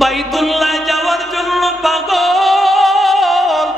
বাইতুল্লাহ যাওয়ার জন্য পাগল।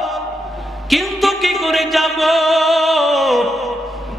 কিন্তু কি করে যাব?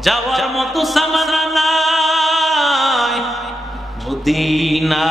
যাওয়ার মতো সামানা নাই। মদিনা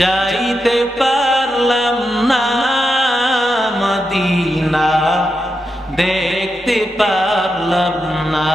যাইতে পারলাম না, মদিনা দেখতে পারলাম না,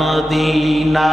মদিনা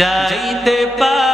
যাইতে পারলাম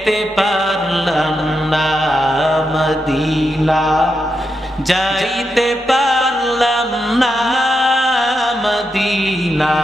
দেখতে পারলাম না মদিনা। যাইতে পারলাম না মদিনা।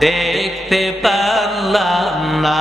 দেখতে পারলাম না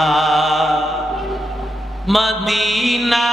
মদিনা।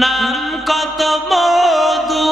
নাম কত মধু।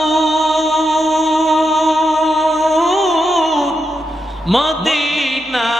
মদিনা,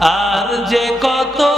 আর যে কত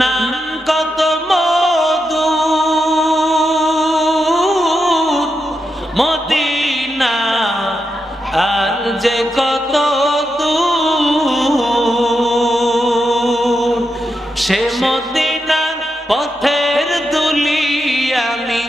নাম কত মধু মদিনা আর যে কত দূর। সে মদিনার পথের দুলি আমি,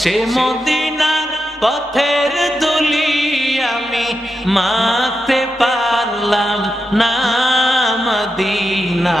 সে মদিনার পথের দুলি আমি মাতে পারলাম না মদিনা।